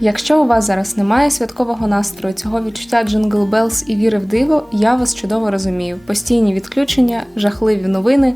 Якщо у вас зараз немає святкового настрою, цього відчуття Джингл Белс і віри в диво, я вас чудово розумію. Постійні відключення, жахливі новини,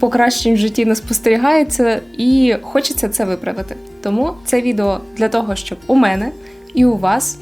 покращень в житті не спостерігається, і хочеться це виправити. Тому це відео для того, щоб у мене і у вас.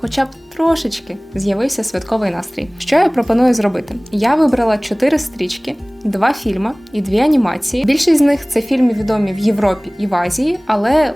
Хоча б трошечки з'явився святковий настрій. Що я пропоную зробити? Я вибрала чотири стрічки, два фільми і дві анімації. Більшість з них це фільми відомі в Європі і в Азії, але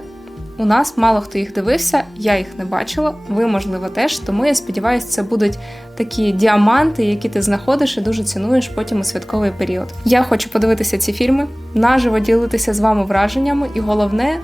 у нас мало хто їх дивився, я їх не бачила. Ви, можливо, теж. Тому я сподіваюся, це будуть такі діаманти, які ти знаходиш і дуже цінуєш потім у святковий період. Я хочу подивитися ці фільми, наживо ділитися з вами враженнями, і головне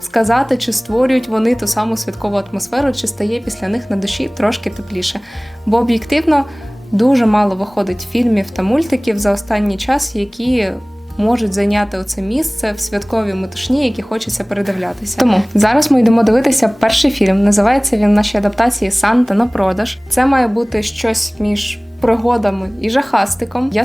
сказати, чи створюють вони ту саму святкову атмосферу, чи стає після них на душі трошки тепліше. Бо об'єктивно дуже мало виходить фільмів та мультиків за останній час, які можуть зайняти оце місце в святковій метушні, які хочеться передивлятися. Тому зараз ми йдемо дивитися перший фільм. Називається він в нашій адаптації Санта на продаж. Це має бути щось між. Пригодами і жахастиком. Я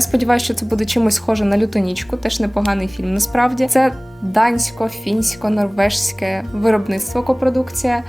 сподіваюся, що це буде чимось схоже на лютонічку, теж непоганий фільм. Насправді це дансько-фінсько-норвежське виробництво копродукція.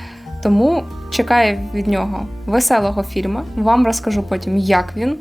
Тому чекаю від нього веселого фільму. Вам розкажу потім, як він.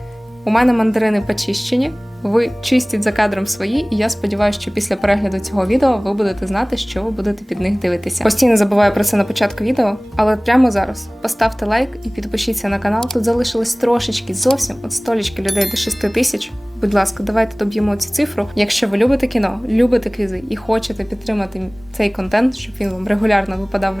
У мене мандарини почищені. Ви чистіть за кадром свої, і я сподіваюся, що після перегляду цього відео ви будете знати, що ви будете під них дивитися. Постійно забуваю про це на початку відео, але прямо зараз поставте лайк і підпишіться на канал. Тут залишилось трошечки зовсім от столічки людей до 6 тисяч. Будь ласка, давайте доб'ємо цю цифру. Якщо ви любите кіно, любите квізи і хочете підтримати цей контент, щоб він вам регулярно випадав в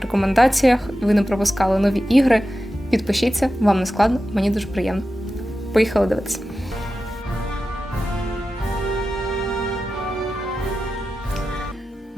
рекомендаціях, ви не пропускали нові ігри. Підпишіться, вам не складно, мені дуже приємно. Поїхали дивитися.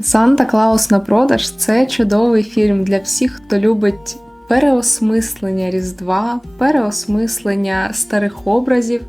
Санта Клаус на продаж це чудовий фільм для всіх, хто любить переосмислення Різдва, переосмислення старих образів.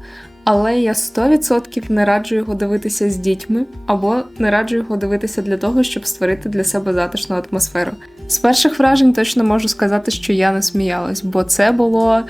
Але я 100% не раджу його дивитися з дітьми, або не раджу його дивитися для того, щоб створити для себе затишну атмосферу. З перших вражень точно можу сказати, що я не сміялась, бо це було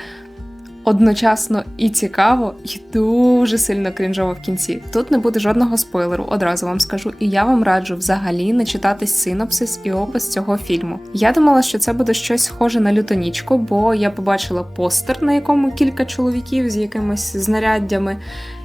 одночасно і цікаво, і дуже сильно крінжово в кінці. Тут не буде жодного спойлеру, одразу вам скажу, і я вам раджу взагалі не читати синопсис і опис цього фільму. Я думала, що це буде щось схоже на лютонічку, бо я побачила постер, на якому кілька чоловіків з якимись знаряддями,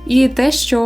і те, що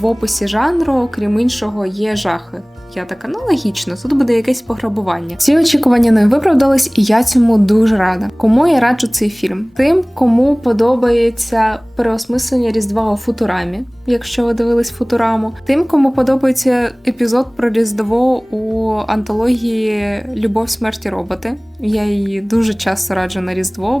в описі жанру, крім іншого, є жахи. Я така, ну логічно, тут буде якесь пограбування. Всі очікування не виправдались, і я цьому дуже рада. Кому я раджу цей фільм? Тим, кому подобається переосмислення Різдва у Футурамі, якщо ви дивились Футураму, тим, кому подобається епізод про Різдво у антології Любов, смерті роботи. Я її дуже часто раджу на Різдво,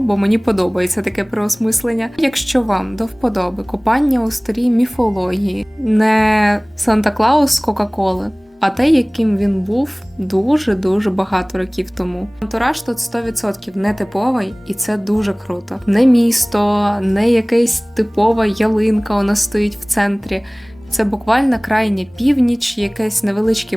бо мені подобається таке переосмислення. Якщо вам до вподоби копання у старій міфології, не Санта Клаус з Кока-Коли а те, яким він був дуже-дуже багато років тому. Антураж тут 100% не типовий, і це дуже круто. Не місто, не якась типова ялинка, вона стоїть в центрі. Це буквально крайня північ, якесь невеличке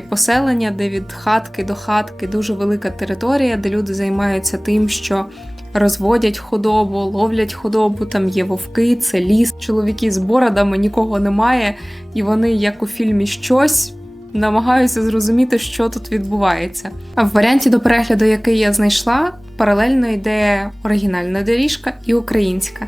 поселення, де від хатки до хатки дуже велика територія, де люди займаються тим, що розводять худобу, ловлять худобу, там є вовки, це ліс. Чоловіки з бородами нікого немає, і вони, як у фільмі, щось намагаюся зрозуміти, що тут відбувається. А в варіанті до перегляду, який я знайшла, паралельно йде оригінальна доріжка і українська.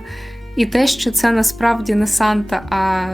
І те, що це насправді не Санта, а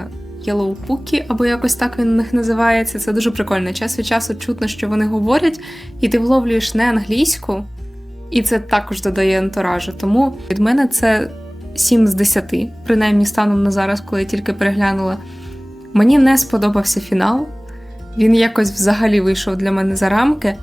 Pookie, або якось так він у них називається, це дуже прикольно. Час від часу чутно, що вони говорять, і ти вловлюєш не англійську, і це також додає антуражу. Тому від мене це 7 з 10, принаймні станом на зараз, коли я тільки переглянула. Мені не сподобався фінал. Він якось взагалі вийшов для мене за рамки.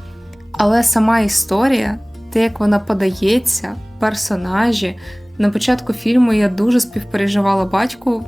Але сама історія, те, як вона подається, персонажі. На початку фільму я дуже співпереживала батьку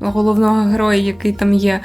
головного героя, який там є.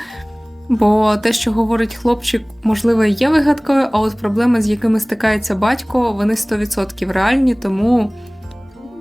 Бо те, що говорить хлопчик, можливо, є вигадкою, а от проблеми, з якими стикається батько, вони 100% реальні, тому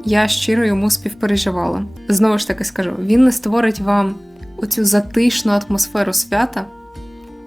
я щиро йому співпереживала. Знову ж таки скажу: він не створить вам оцю затишну атмосферу свята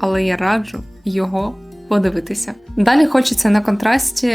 але я раджу його подивитися. Далі хочеться на контрасті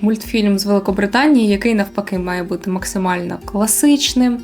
мультфільм з Великобританії, який навпаки має бути максимально класичним,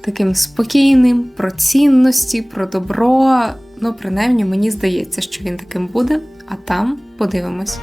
таким спокійним, про цінності, про добро. Ну, принаймні, мені здається, що він таким буде, а там подивимось.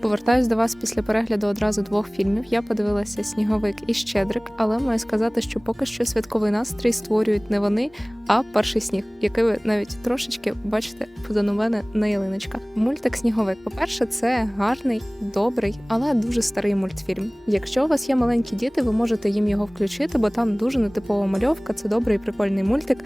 Повертаюсь до вас після перегляду одразу двох фільмів. Я подивилася Сніговик і Щедрик, але маю сказати, що поки що святковий настрій створюють не вони, а перший сніг, який ви навіть трошечки бачите позаду мене на ялиночках. Мультик Сніговик. По-перше, це гарний, добрий, але дуже старий мультфільм. Якщо у вас є маленькі діти, ви можете їм його включити, бо там дуже нетипова мальовка. Це добрий прикольний мультик.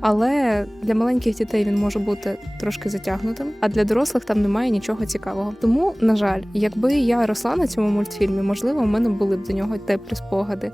Але для маленьких дітей він може бути трошки затягнутим, а для дорослих там немає нічого цікавого. Тому, на жаль, якби я росла на цьому мультфільмі, можливо, у мене були б до нього теплі спогади.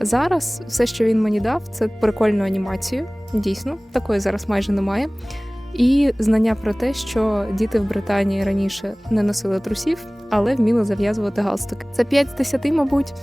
Зараз все, що він мені дав, це прикольну анімацію. Дійсно, такої зараз майже немає. І знання про те, що діти в Британії раніше не носили трусів, але вміли зав'язувати галстуки. Це 5 з 10, мабуть.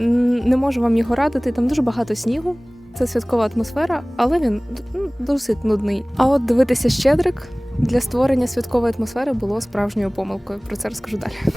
Не можу вам його радити. Там дуже багато снігу. Це святкова атмосфера, але він ну, досить нудний. А от дивитися щедрик для створення святкової атмосфери було справжньою помилкою. Про це розкажу далі.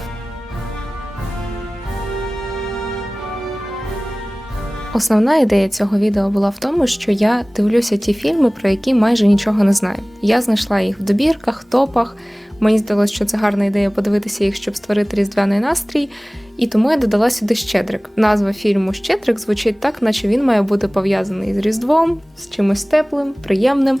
Основна ідея цього відео була в тому, що я дивлюся ті фільми, про які майже нічого не знаю. Я знайшла їх в добірках, топах. Мені здалося, що це гарна ідея подивитися їх, щоб створити різдвяний настрій. І тому я додала сюди Щедрик. Назва фільму Щедрик звучить так, наче він має бути пов'язаний з Різдвом, з чимось теплим, приємним.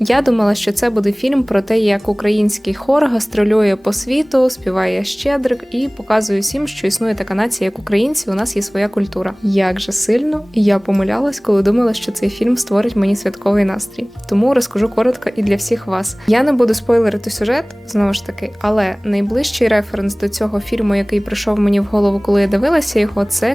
Я думала, що це буде фільм про те, як український хор гастролює по світу, співає щедрик і показує всім, що існує така нація, як українці. У нас є своя культура. Як же сильно я помилялась, коли думала, що цей фільм створить мені святковий настрій. Тому розкажу коротко і для всіх вас. Я не буду спойлерити сюжет знову ж таки, але найближчий референс до цього фільму, який прийшов мені в голову, коли я дивилася його, це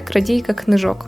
крадійка книжок.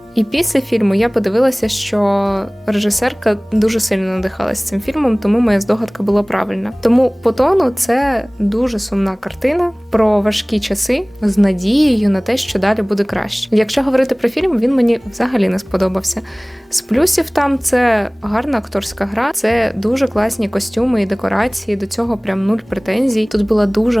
І після фільму я подивилася, що режисерка дуже сильно надихалась цим фільмом, тому моя здогадка була правильна. Тому по тону це дуже сумна картина про важкі часи з надією на те, що далі буде краще. Якщо говорити про фільм, він мені взагалі не сподобався. З плюсів там це гарна акторська гра, це дуже класні костюми і декорації. До цього прям нуль претензій. Тут була дуже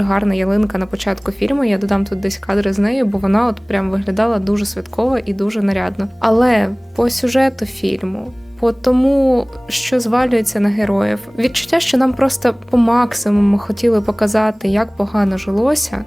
гарна ялинка на початку фільму. Я додам тут десь кадри з нею, бо вона от прям виглядала дуже святково і дуже нарядно. Але по сюжету фільму. По тому, що звалюється на героїв, відчуття, що нам просто по максимуму хотіли показати, як погано жилося,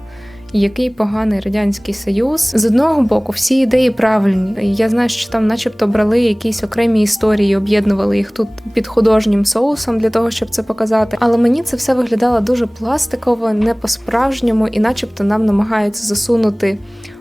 який поганий радянський союз. З одного боку, всі ідеї правильні. Я знаю, що там, начебто, брали якісь окремі історії, об'єднували їх тут під художнім соусом для того, щоб це показати. Але мені це все виглядало дуже пластиково, не по-справжньому, і, начебто, нам намагаються засунути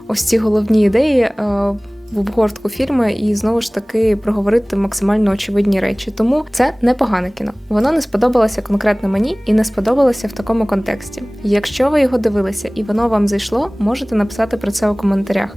ось ці головні ідеї. В обгортку фільму і знову ж таки проговорити максимально очевидні речі. Тому це непогане кіно. Воно не сподобалося конкретно мені і не сподобалося в такому контексті. Якщо ви його дивилися і воно вам зайшло, можете написати про це у коментарях.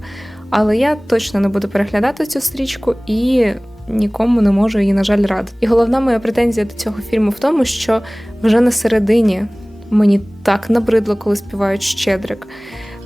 Але я точно не буду переглядати цю стрічку і. Нікому не можу її, на жаль, радити. І головна моя претензія до цього фільму в тому, що вже на середині мені так набридло, коли співають Щедрик.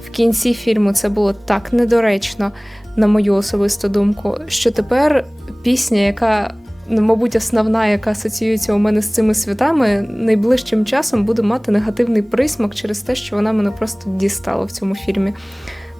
В кінці фільму це було так недоречно на мою особисту думку, що тепер пісня, яка ну, мабуть, основна, яка асоціюється у мене з цими святами, найближчим часом буде мати негативний присмак через те, що вона мене просто дістала в цьому фільмі.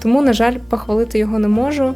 Тому, на жаль, похвалити його не можу.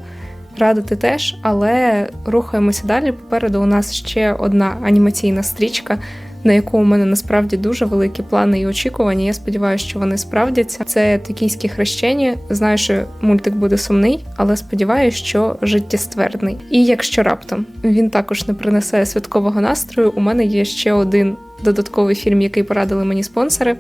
Радити теж, але рухаємося далі. Попереду у нас ще одна анімаційна стрічка, на яку у мене насправді дуже великі плани і очікування. Я сподіваюся, що вони справдяться. Це токійські хрещення. Знаю, що мультик буде сумний, але сподіваюся, що життєствердний. І якщо раптом він також не принесе святкового настрою, у мене є ще один додатковий фільм, який порадили мені спонсори.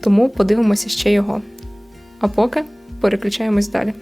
Тому подивимося ще його. А поки переключаємось далі.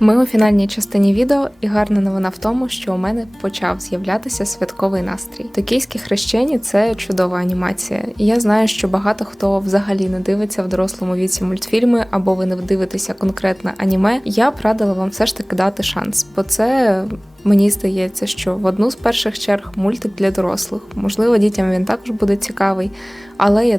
Ми у фінальній частині відео, і гарна новина в тому, що у мене почав з'являтися святковий настрій. Токійські хрещені це чудова анімація. І я знаю, що багато хто взагалі не дивиться в дорослому віці мультфільми, або ви не дивитеся конкретно аніме. Я б радила вам все ж таки дати шанс, бо це. Мені здається, що в одну з перших черг мультик для дорослих. Можливо, дітям він також буде цікавий, але я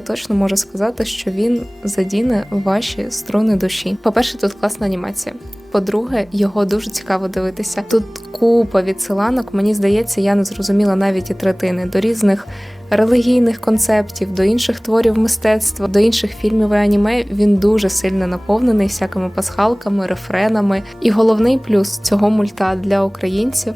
точно можу сказати, що він задіне ваші струни душі. По-перше, тут класна анімація. По-друге, його дуже цікаво дивитися. Тут купа відсиланок, мені здається, я не зрозуміла навіть і третини до різних релігійних концептів, до інших творів мистецтва, до інших фільмів і аніме. Він дуже сильно наповнений всякими пасхалками, рефренами. І головний плюс цього мульта для українців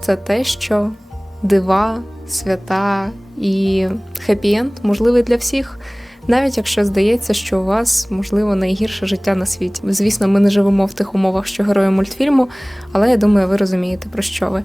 це те, що дива, свята і хеппі-енд можливий для всіх. Навіть якщо здається, що у вас можливо найгірше життя на світі. Звісно, ми не живемо в тих умовах, що герої мультфільму, але я думаю, ви розумієте про що ви.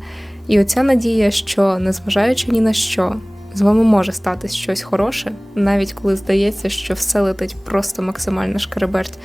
І оця надія, що незважаючи ні на що, з вами може статись щось хороше, навіть коли здається, що все летить просто максимально шкереберть.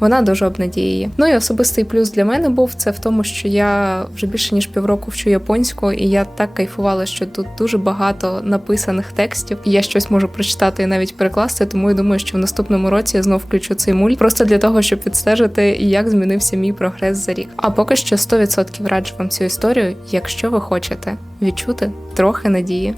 Вона дуже обнадіює. Ну і особистий плюс для мене був це в тому, що я вже більше ніж півроку вчу японську, і я так кайфувала, що тут дуже багато написаних текстів. і Я щось можу прочитати і навіть перекласти. Тому я думаю, що в наступному році я знов включу цей мульт просто для того, щоб відстежити, як змінився мій прогрес за рік. А поки що 100% раджу вам цю історію, якщо ви хочете відчути трохи надії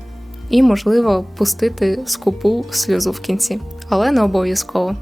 і, можливо, пустити скупу сльозу в кінці, але не обов'язково.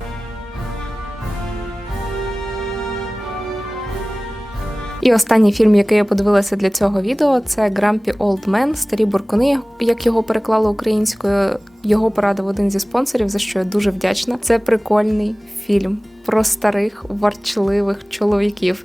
І останній фільм, який я подивилася для цього відео, це Old Man, старі буркуни, як його переклали українською. Його порадив один зі спонсорів, за що я дуже вдячна. Це прикольний фільм про старих ворчливих чоловіків.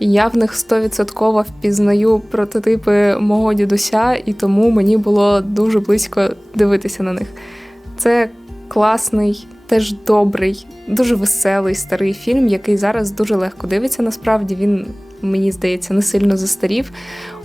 Я в них стовідсотково впізнаю прототипи мого дідуся, і тому мені було дуже близько дивитися на них. Це класний, теж добрий, дуже веселий старий фільм, який зараз дуже легко дивиться. Насправді він мені здається не сильно застарів,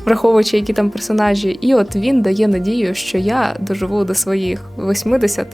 враховуючи, які там персонажі. І от він дає надію, що я доживу до своїх 80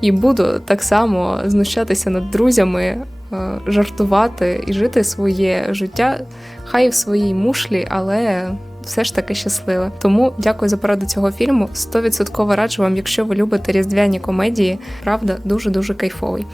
і буду так само знущатися над друзями. Е, жартувати і жити своє життя, хай в своїй мушлі, але все ж таки щасливе. Тому дякую за пораду цього фільму. 100% раджу вам, якщо ви любите різдвяні комедії, правда, дуже дуже кайфовий.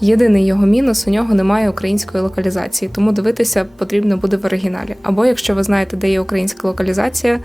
Єдиний його мінус у нього немає української локалізації, тому дивитися потрібно буде в оригіналі. Або якщо ви знаєте, де є українська локалізація.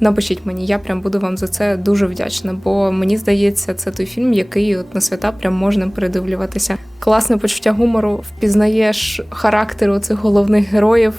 Напишіть мені, я прям буду вам за це дуже вдячна, бо мені здається, це той фільм, який от на свята прям можна передивлюватися. Класне почуття гумору, впізнаєш характеру цих головних героїв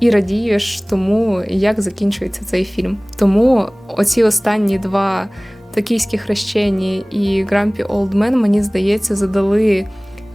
і радієш тому, як закінчується цей фільм. Тому оці останні два токійські хрещені і Old Man, мені здається, задали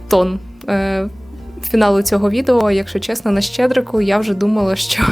тон. Е, Фіналу цього відео, якщо чесно, на щедрику я вже думала, що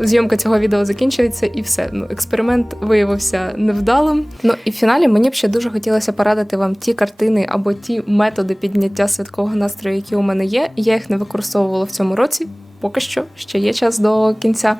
зйомка цього відео закінчується, і все. Ну, експеримент виявився невдалим. Ну і в фіналі мені б ще дуже хотілося порадити вам ті картини або ті методи підняття святкового настрою, які у мене є. Я їх не використовувала в цьому році. Поки що ще є час до кінця.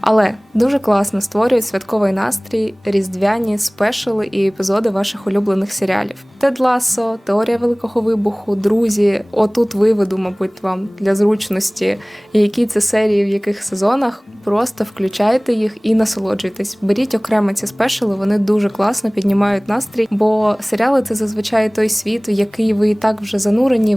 Але дуже класно створюють святковий настрій, різдвяні спешили і епізоди ваших улюблених серіалів. Тед Ласо, Теорія Великого Вибуху, Друзі. Отут виведу, мабуть, вам для зручності, які це серії, в яких сезонах. Просто включайте їх і насолоджуйтесь. Беріть окремо ці спешили, вони дуже класно піднімають настрій, бо серіали це зазвичай той світ, в який ви і так вже занурені.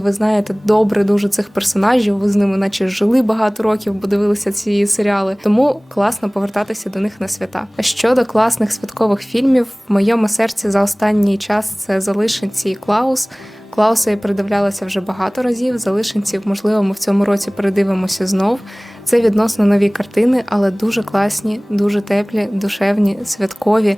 Ви знаєте добре дуже цих персонажів. Ви з ними, наче жили багато років, бо дивилися ці серіали. Тому класно повертатися до них на свята. А щодо класних святкових фільмів, в моєму серці за останній час це залишенці і Клаус. Клауса я передивлялася вже багато разів. Залишенців, можливо, ми в цьому році передивимося знов. Це відносно нові картини, але дуже класні, дуже теплі, душевні, святкові.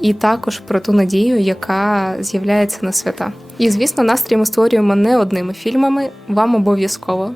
І також про ту надію, яка з'являється на свята. І звісно, настрій ми створюємо не одними фільмами. Вам обов'язково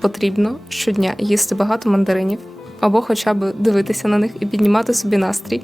потрібно щодня їсти багато мандаринів, або хоча б дивитися на них і піднімати собі настрій,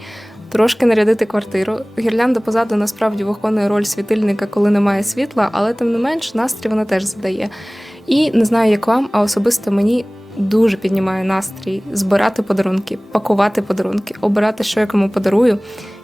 трошки нарядити квартиру. Гірлянда позаду насправді виконує роль світильника, коли немає світла, але тим не менш настрій вона теж задає. І не знаю, як вам, а особисто мені дуже піднімає настрій збирати подарунки, пакувати подарунки, обирати, що я кому подарую.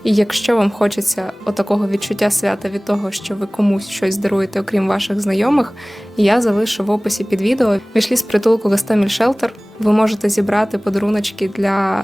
І якщо вам хочеться отакого відчуття свята від того, що ви комусь щось даруєте, окрім ваших знайомих, я залишу в описі під відео. Війшлі з притулку Вестеміль Шелтер. Ви можете зібрати подаруночки для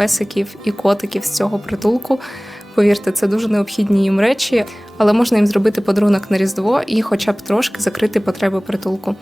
песиків і котиків з цього притулку. Повірте, це дуже необхідні їм речі, але можна їм зробити подарунок на Різдво і, хоча б трошки, закрити потреби притулку.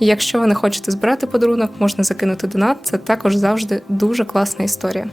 І якщо ви не хочете збирати подарунок, можна закинути донат. Це також завжди дуже класна історія.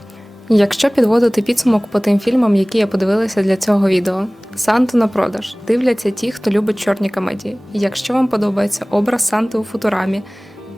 Якщо підводити підсумок по тим фільмам, які я подивилася для цього відео, Санту на продаж дивляться ті, хто любить чорні комедії. Якщо вам подобається образ Санти у футурамі,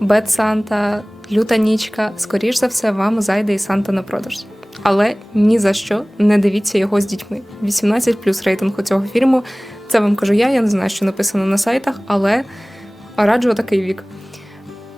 Бет Санта, Люта Нічка, скоріш за все, вам зайде і Санта на продаж. Але ні за що не дивіться його з дітьми. 18 плюс рейтинг у цього фільму. Це вам кажу я, я не знаю, що написано на сайтах, але раджу такий вік.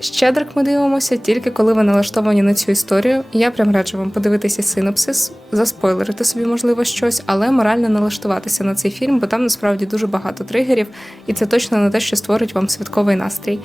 Щедрик ми дивимося тільки коли ви налаштовані на цю історію. Я прям раджу вам подивитися синопсис, заспойлерити собі, можливо, щось, але морально налаштуватися на цей фільм, бо там насправді дуже багато тригерів, і це точно не те, що створить вам святковий настрій.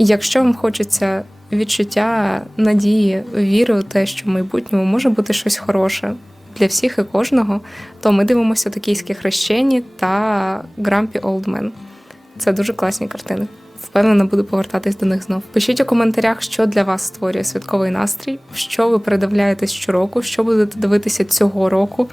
Якщо вам хочеться відчуття надії, віри у те, що в майбутньому може бути щось хороше для всіх і кожного, то ми дивимося токійське хрещені та Old Man. Це дуже класні картини. Впевнена, буду повертатись до них знов. Пишіть у коментарях, що для вас створює святковий настрій, що ви передивляєтесь щороку, що будете дивитися цього року.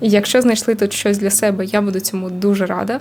Якщо знайшли тут щось для себе, я буду цьому дуже рада.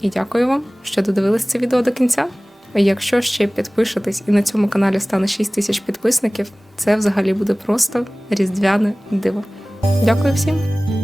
І дякую вам, що додивились це відео до кінця. Якщо ще підпишетесь і на цьому каналі стане 6 тисяч підписників, це взагалі буде просто різдвяне диво. Дякую всім!